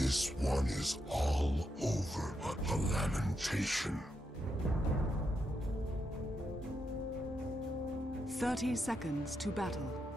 This one is all over but the lamentation. 30 seconds to battle.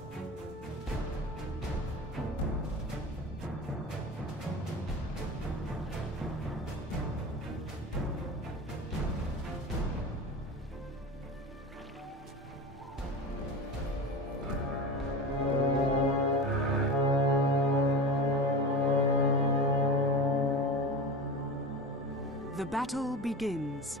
The battle begins.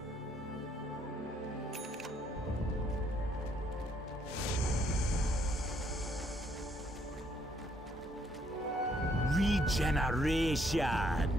Regeneration!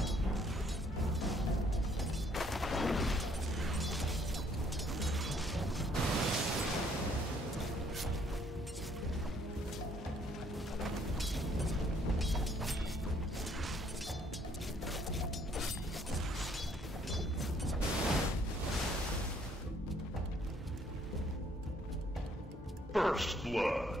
First blood.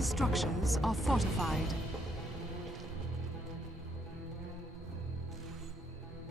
Dire's structures are fortified.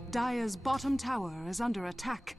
Dire's bottom tower is under attack.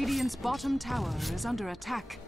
Radiant's bottom tower is under attack.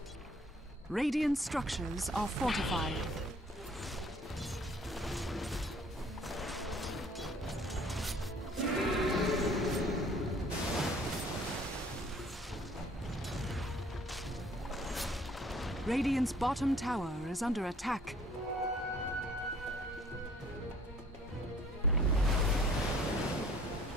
Radiant structures are fortified. Radiant's bottom tower is under attack.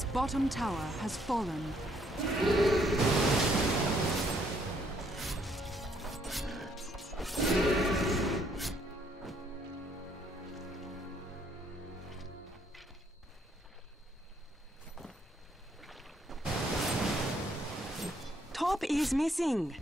Radiant's bottom tower has fallen. Top is missing.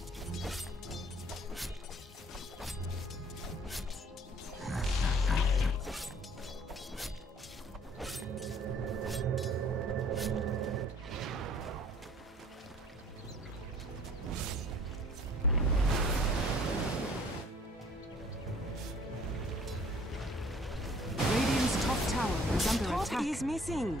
Is missing.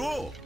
Go!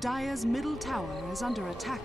Dire's middle tower is under attack.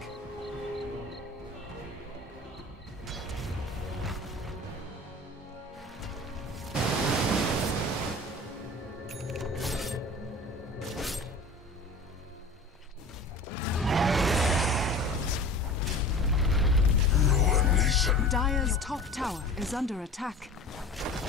Dire's top tower is under attack.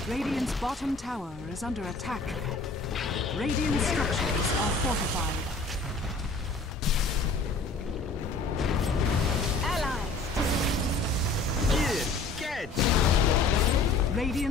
Radiant's bottom tower is under attack. Radiant structures are fortified.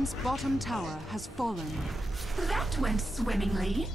Radiant's bottom tower has fallen. That went swimmingly.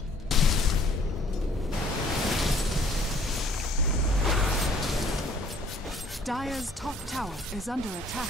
Dire's top tower is under attack.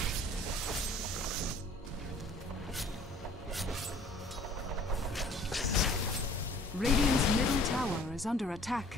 Radiant's middle tower is under attack.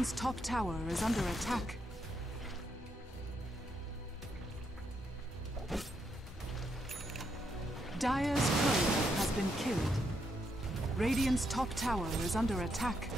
Radiant's top tower is under attack. Dire's courier has been killed. Radiant's top tower is under attack.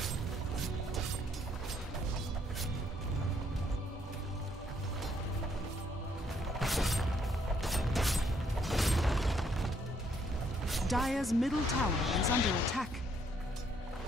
Dire's middle tower is under attack.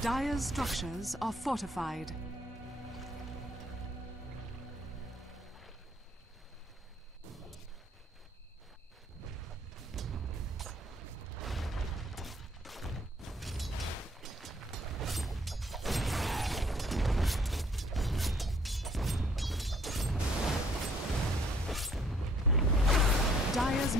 Dire's structures are fortified.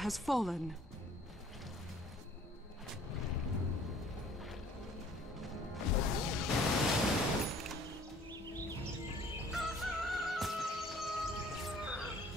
has fallen.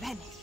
Vanish.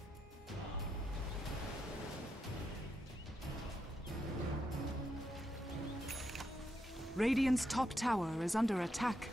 Radiant's top tower is under attack.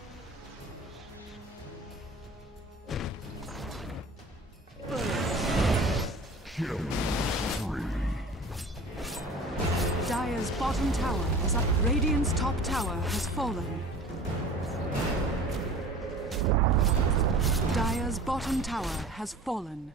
Kill spree. Dire's bottom tower is up. Radiant's top tower has fallen. Dire's bottom tower has fallen.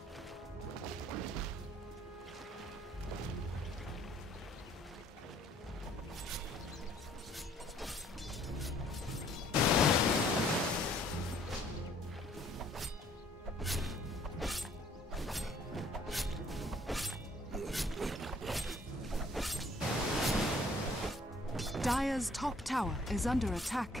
Dire's top tower is under attack.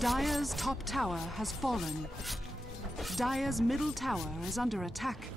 Dire's top tower has fallen. Dire's middle tower is under attack.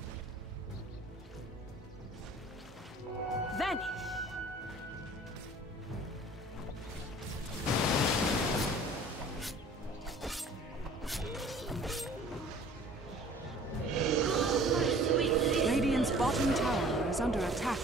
Under attack.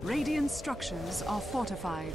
Radiant structures are fortified.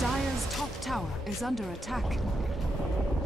Dire's top tower is under attack.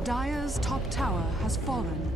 Dire's top tower has fallen.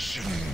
Regeneration!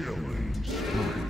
Killing spree.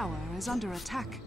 Tower is under attack.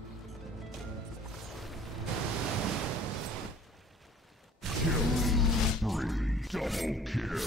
Double kill.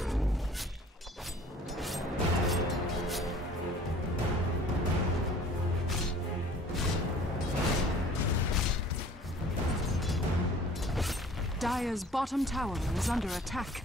Dire's bottom tower is under attack.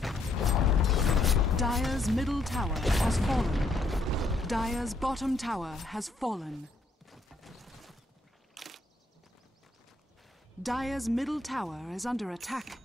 Dire's middle tower has fallen. Dire's bottom tower has fallen. Dire's middle tower is under attack.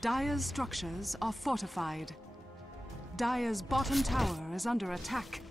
Dire's structures are fortified. Dire's bottom tower is under attack.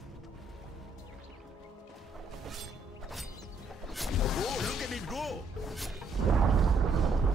Oh!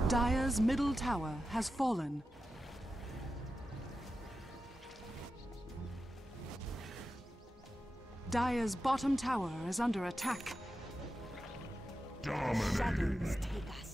Dire's middle tower has fallen. Dire's bottom tower is under attack. Shadows take us.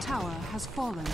Tower has fallen.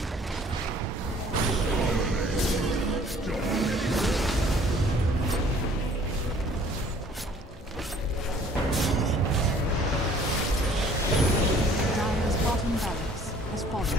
Dire's bottom barracks has fallen.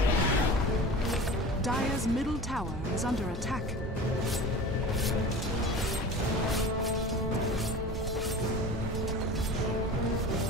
Dire's middle tower is under attack.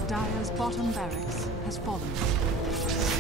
Dire's bottom barracks has fallen.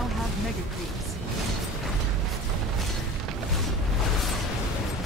Now have mega creeps.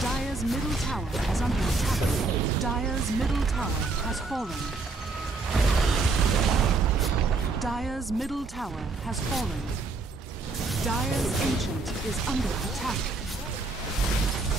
Dire's middle tower is under attack. Dire's middle tower has fallen. Dire's middle tower has fallen. Dire's Ancient is under attack.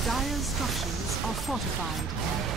Dire's structures are fortified.